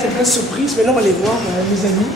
c'est plein de surprises, mais là, on va aller voir euh, mes amis,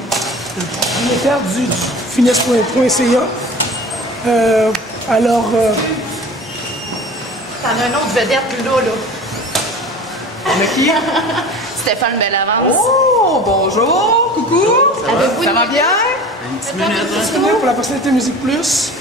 le propriétaire du, du finesse.ca. Euh, alors, euh, T'en as un autre vedette là, là. Le qui? Stéphane Bellavance. Oh, bonjour, coucou. Avez-vous Ça une va minute? bien? disponible pour la personnalité Musique Plus.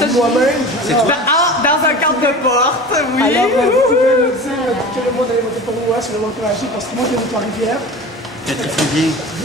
C'est moi-même. Alors, Ah, dans un cadre de porte, oui. alors, euh, vous pouvez me dire euh, quel est le mot d'aller voter pour moi, si vous voulez m'encourager, parce que moi, je viens de Trois-Rivières.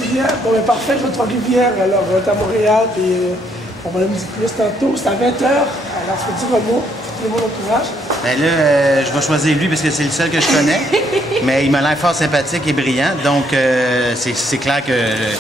Rivière, bon, ben parfait, je Trois-Rivières, alors on est à Montréal, et euh, on va la musique plus tantôt, c'est à 20h, alors je peux dire un mot, tout le monde encourage. Ben là, euh, je vais choisir lui parce que c'est le seul que je connais. mais il m'a l'air fort sympathique et brillant. Donc, euh, c'est clair que euh,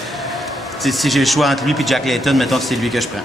si j'ai le choix entre lui et Jack Layton, mettons que c'est lui que je prends.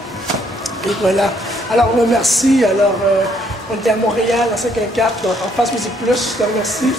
Et voilà. Alors, on merci. Alors, euh, on était à Montréal, en 514, donc en face Musique Plus. Je te remercie.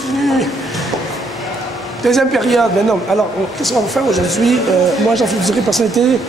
Deuxième période. Ben non. Alors, qu'est-ce qu'on va faire aujourd'hui? Euh, moi, Jean-Philippe Duré, personnalité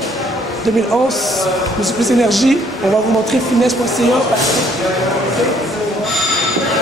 2011, Musique Plus Énergie. On va vous montrer finesse.ca.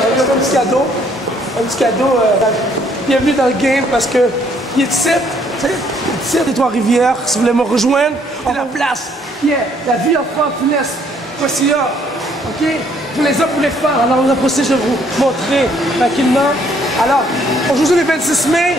On va un petit cadeau. Un petit cadeau. euh, bienvenue dans le game parce que il est ici. tu sais, Il est ici des Trois-Rivières. Si vous voulez me rejoindre, on la place. Yeah, la vie en France, finesse.ca. OK? Pour les hommes, pour les femmes. Alors, on a procédé, je vais vous montrer tranquillement. Alors, aujourd'hui, le 26 mai,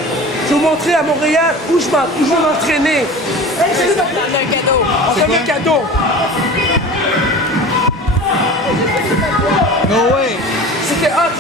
je vais vous montrer à Montréal où je, où je vais m'entraîner. Hey, salut, On a un cadeau. on un cadeau. No way.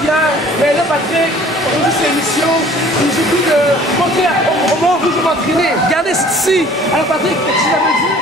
Mais là, Patrick, aujourd'hui, c'est et J'ai goût de montrer au, au monde où je vais m'entraîner. Regardez, ici. Alors, Patrick, tu l'avais dit?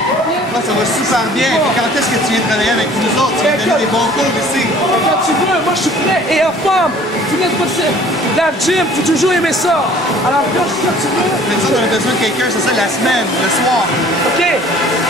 Ah, ça va super bien. Quand est-ce que tu viens travailler avec nous autres? Tu viens donner des bons cours ici. Quand tu veux, moi, je suis prêt et en forme. Finesse pas de la gym, faut toujours aimer ça. Alors, quand, quand tu veux, Mais nous autres, on a besoin de quelqu'un, c'est ça, la semaine, le soir. OK.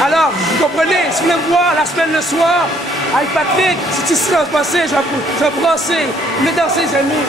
Alors, vous comprenez, si vous voulez me voir la semaine le soir, avec Patrick, si tu serais en passé, je vais, je vais brasser. Voulez danser, les amis?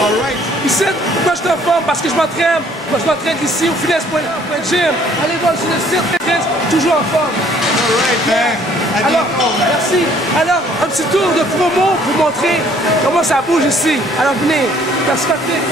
All right. Ici, pourquoi je suis en forme? Parce que je m'entraîne. Moi, je m'entraîne ici au finesse.gym. Allez voir sur le site, toujours en forme. All right, man. Alors, merci. Alors, un petit tour de promo pour montrer comment ça bouge ici. Alors, venez. Merci, Patrick.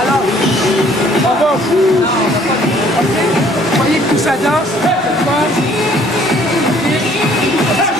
Alors, on va. Ça danse.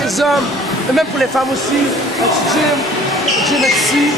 Les hommes, et même pour les femmes aussi, un petit gym, un gym ici.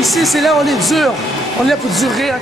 Ici, c'est là où on est dur. On est là pour durer.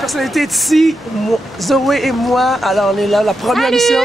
Personnalité est ici, moi- Zoé et moi. Alors, on est là, la première Salut! mission.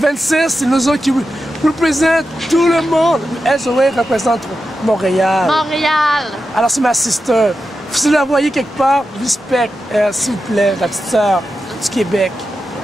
26, c'est nous autres qui re- représentent tout le monde. Elle, Zoé, représente Montréal. Montréal. Alors, c'est ma sister. Si vous la voyez quelque part, respect, elle, s'il vous plaît, la petite sœur du Québec.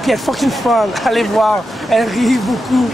Puis elle est fucking fun. Allez voir. Elle rit beaucoup.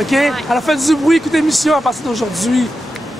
OK? Alors, faites du bruit, écoutez l'émission à partir d'aujourd'hui.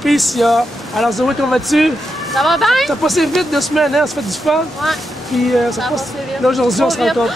Peace, ya. Alors, Zoé, comment vas-tu? Ça va bien? Ça a passé vite deux semaines, hein? Ça fait du fun. Ouais. Puis euh, ça, Ça a passe. passé vite. Là, aujourd'hui, on se rencontre.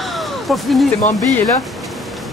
Pas fini. C'est mon billet là.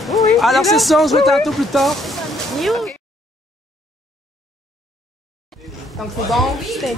Oui, Alors, c'est ça, on se voit tantôt plus tard. You. Donc c'est bon. C'était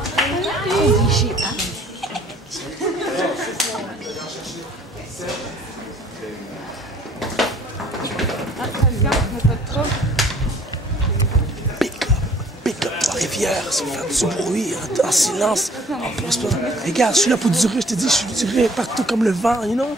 Faire du bruit, en, en silence. Pas. Regarde, je suis là pour durer, je te dis, je suis duré partout comme le vent, you know?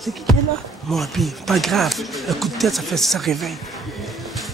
C'est qui qui est là? Moi, puis, pas grave. Un coup de tête, ça fait ça réveille.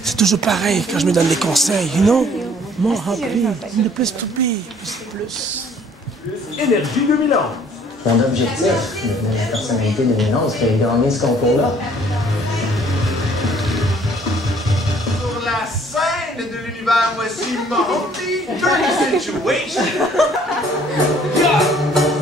C'est toujours pareil quand je me donne des conseils, you know? Moi, happy, de plus to be, plus plus. Énergie 2011. Mon objectif de la personnalité 2011, c'est de gagner ce concours-là? Scène de l'univers, voici Monty Dirty Situation.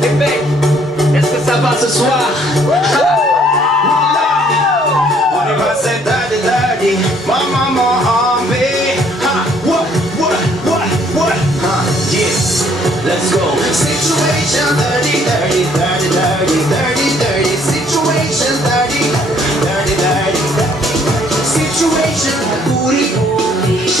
Québec, est-ce que ça va ce soir? On est passé dirty, dirty. Maman m'a enlevé. Ha, what, what, what, what? Ha, yes. Let's go. Situation dirty, dirty, dirty, dirty, dirty, dirty. Situation dirty, dirty,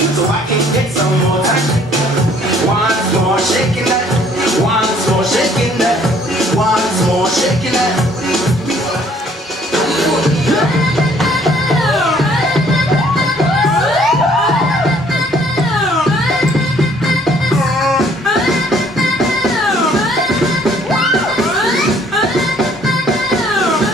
so I can get some more time.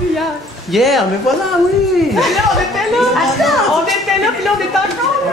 Hier. Hier, mais voilà, oui! Là, on était là. On était là, puis là, on est encore là.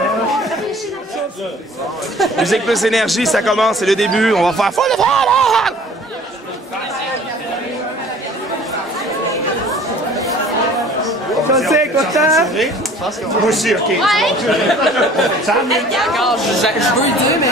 Musique plus énergie, ça commence, c'est le début. On va faire folle de folle! José, content? Moi aussi, ok. Encore, je, je veux y dire, mais.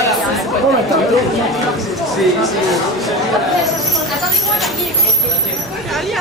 Ali,